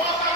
What?